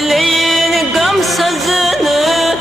Feleğin gam sazını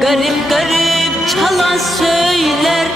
Garip garip çalan söyler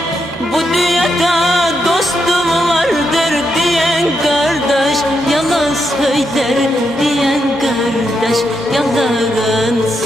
Bu dünyada dostum vardır diyen kardeş Yalan söyler diyen kardeş Yalan söyler.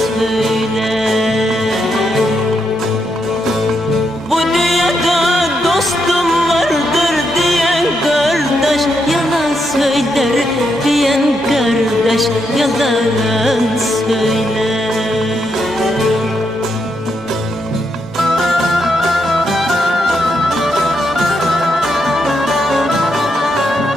yalan söyle.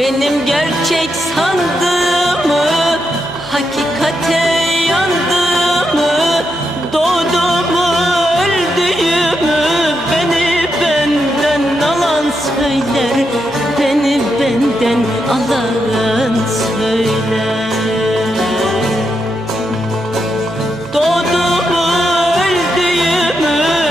Benim gerçek sandığım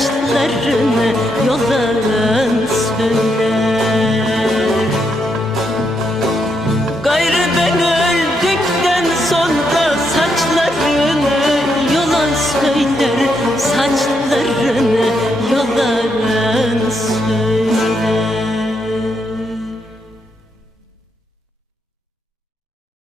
saçlarını yola